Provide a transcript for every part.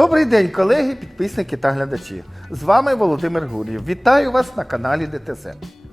Добрий день, колеги, підписники та глядачі. З вами Володимир Гур'єв. Вітаю вас на каналі ДТЗ.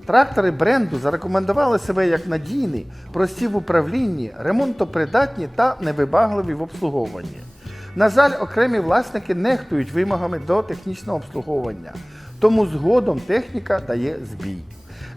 Трактори бренду зарекомендували себе як надійні, прості в управлінні, ремонтопридатні та невибагливі в обслуговуванні. На жаль, окремі власники нехтують вимогами до технічного обслуговування, тому згодом техніка дає збій.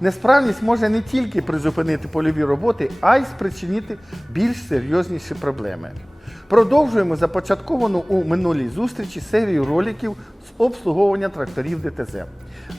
Несправність може не тільки призупинити польові роботи, а й спричинити більш серйозніші проблеми. Продовжуємо започатковану у минулій зустрічі серію роликів з обслуговування тракторів ДТЗ.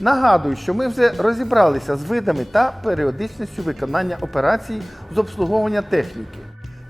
Нагадую, що ми вже розібралися з видами та періодичністю виконання операцій з обслуговування техніки.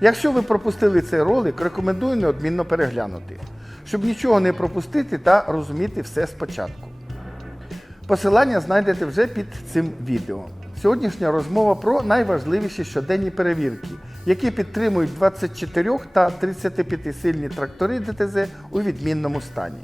Якщо ви пропустили цей ролик, рекомендую неодмінно переглянути, щоб нічого не пропустити та розуміти все спочатку. Посилання знайдете вже під цим відео. Сьогоднішня розмова про найважливіші щоденні перевірки, які підтримують 24 та 35 сильні трактори ДТЗ у відмінному стані.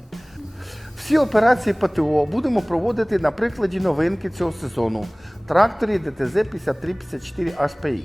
Всі операції ПТО будемо проводити на прикладі новинки цього сезону тракторі ДТЗ 5354 HPX.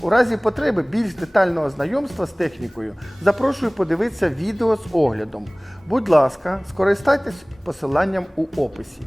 У разі потреби більш детального знайомства з технікою запрошую подивитися відео з оглядом. Будь ласка, скористайтесь посиланням у описі.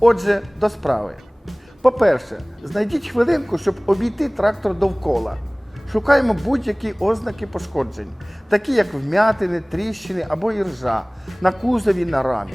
Отже, до справи. По-перше, знайдіть хвилинку, щоб обійти трактор довкола. Шукаємо будь-які ознаки пошкоджень, такі як вмятини, тріщини або іржа на кузові на рамі.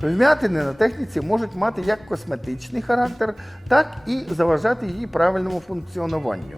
Вмятини на техніці можуть мати як косметичний характер, так і заважати її правильному функціонуванню.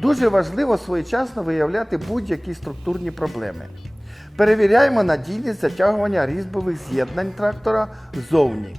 Дуже важливо своєчасно виявляти будь-які структурні проблеми. Перевіряємо надійність затягування різьбових з'єднань трактора ззовні.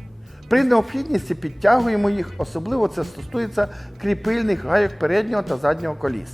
При необхідності підтягуємо їх, особливо це стосується кріпильних гайок переднього та заднього коліс.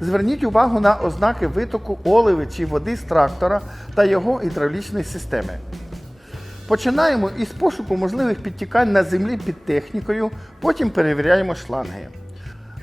Зверніть увагу на ознаки витоку оливи чи води з трактора та його гідравлічної системи. Починаємо із пошуку можливих підтікань на землі під технікою, потім перевіряємо шланги.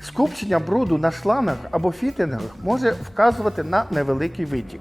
Скупчення бруду на шлангах або фітингах може вказувати на невеликий витік.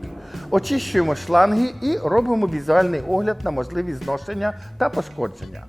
Очищуємо шланги і робимо візуальний огляд на можливі зношення та пошкодження.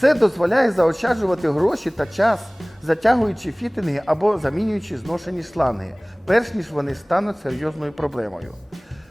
Це дозволяє заощаджувати гроші та час, затягуючи фітинги або замінюючи зношені шланги, перш ніж вони стануть серйозною проблемою.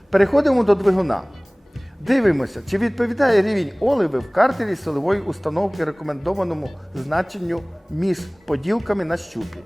Переходимо до двигуна. Дивимося, чи відповідає рівень оливи в картері силової установки рекомендованому значенню між поділками на щупі.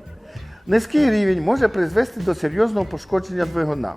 Низький рівень може призвести до серйозного пошкодження двигуна.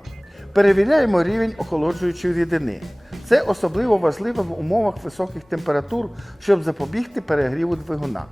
Перевіряємо рівень охолоджуючої рідини. Це особливо важливо в умовах високих температур, щоб запобігти перегріву двигуна.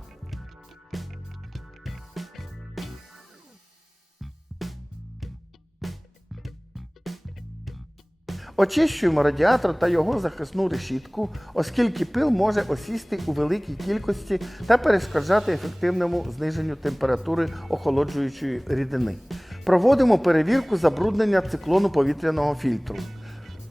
Очищуємо радіатор та його захисну решітку, оскільки пил може осісти у великій кількості та перешкоджати ефективному зниженню температури охолоджуючої рідини. Проводимо перевірку забруднення циклону повітряного фільтру.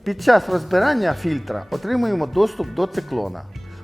Під час розбирання фільтра отримуємо доступ до циклона.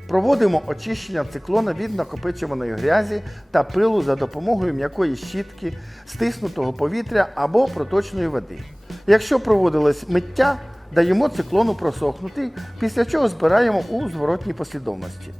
Проводимо очищення циклона від накопичуваної грязі та пилу за допомогою м'якої щітки, стиснутого повітря або проточної води. Якщо проводилось миття, даємо циклону просохнути, після чого збираємо у зворотній послідовності.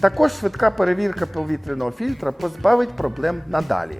Також швидка перевірка повітряного фільтра позбавить проблем надалі.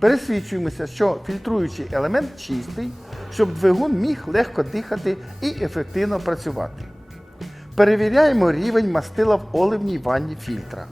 Пересвідчуємося, що фільтруючий елемент чистий, щоб двигун міг легко дихати і ефективно працювати. Перевіряємо рівень мастила в оливній ванні фільтра.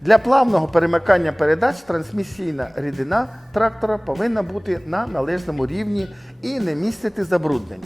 Для плавного перемикання передач трансмісійна рідина трактора повинна бути на належному рівні і не містити забруднень.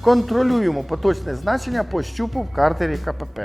Контролюємо поточне значення по щупу в картері КПП.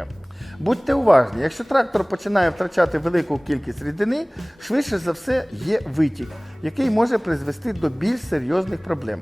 Будьте уважні, якщо трактор починає втрачати велику кількість рідини, швидше за все є витік, який може призвести до більш серйозних проблем.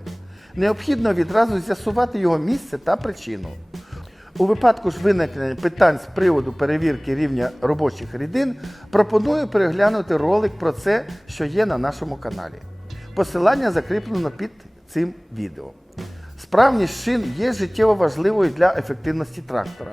Необхідно відразу з'ясувати його місце та причину. У випадку ж виникнення питань з приводу перевірки рівня робочих рідин, пропоную переглянути ролик про це, що є на нашому каналі. Посилання закріплено під цим відео. Справність шин є життєво важливою для ефективності трактора.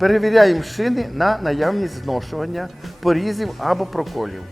Перевіряємо шини на наявність зношування, порізів або проколів.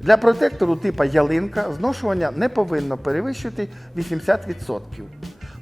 Для протектору типа ялинка зношування не повинно перевищувати 80%.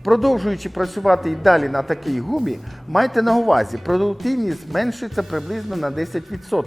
Продовжуючи працювати і далі на такій гумі, майте на увазі, продуктивність зменшується приблизно на 10%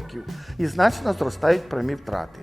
і значно зростають прямі втрати.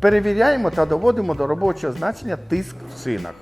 Перевіряємо та доводимо до робочого значення тиск в шинах.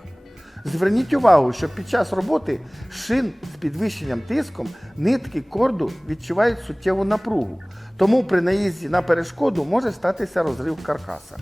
Зверніть увагу, що під час роботи шин з підвищенням тиском нитки корду відчувають суттєву напругу, тому при наїзді на перешкоду може статися розрив каркаса.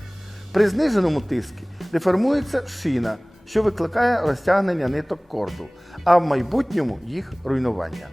При зниженому тиску деформується шина, що викликає розтягнення ниток корду, а в майбутньому їх руйнування.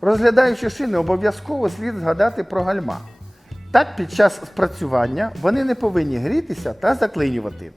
Розглядаючи шини, обов'язково слід згадати про гальма. Так, під час спрацювання вони не повинні грітися та заклинювати.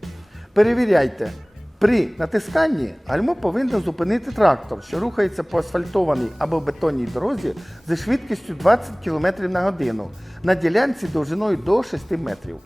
Перевіряйте, при натисканні гальмо повинно зупинити трактор, що рухається по асфальтованій або бетонній дорозі зі швидкістю 20 км на годину на ділянці довжиною до 6 метрів.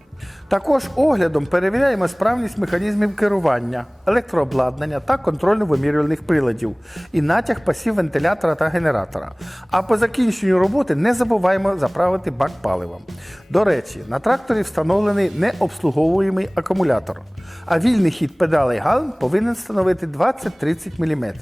Також оглядом перевіряємо справність механізмів керування, електрообладнання та контрольно-вимірювальних приладів і натяг пасів вентилятора та генератора. А по закінченню роботи не забуваємо заправити бак паливом. До речі, на тракторі встановлений необслуговуємий акумулятор, а вільний хід педалей галм повинен становити 20-30 мм.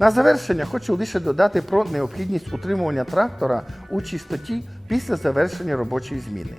На завершення хочу лише додати про необхідність утримування трактора у чистоті після завершення робочої зміни.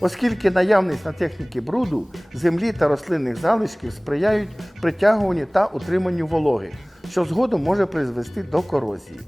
Оскільки наявність на техніці бруду, землі та рослинних залишків сприяють притягуванню та утриманню вологи, що згодом може призвести до корозії.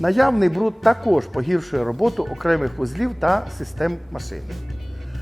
Наявний бруд також погіршує роботу окремих вузлів та систем машини.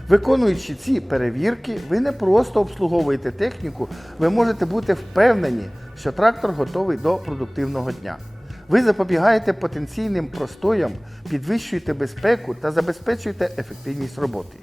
Виконуючи ці перевірки, ви не просто обслуговуєте техніку, ви можете бути впевнені, що трактор готовий до продуктивного дня. Ви запобігаєте потенційним простоям, підвищуєте безпеку та забезпечуєте ефективність роботи.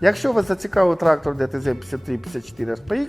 Якщо вас зацікавив трактор DTZ 5354 SPX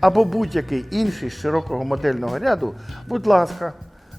або будь-який інший з широкого модельного ряду, будь ласка,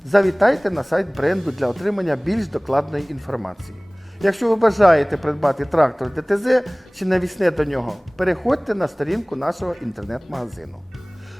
завітайте на сайт бренду для отримання більш докладної інформації. Якщо ви бажаєте придбати трактор ДТЗ чи навісне до нього, переходьте на сторінку нашого інтернет-магазину.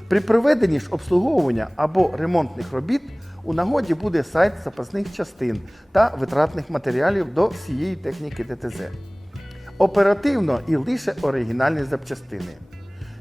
При проведенні ж обслуговування або ремонтних робіт у нагоді буде сайт запасних частин та витратних матеріалів до всієї техніки ДТЗ. Оперативно і лише оригінальні запчастини.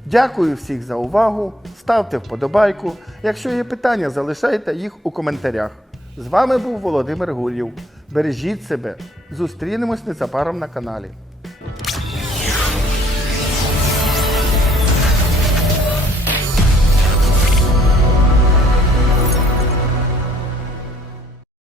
Дякую всіх за увагу. Ставте вподобайку. Якщо є питання, залишайте їх у коментарях. З вами був Володимир Гур'єв. Бережіть себе. Зустрінемось незабаром на каналі.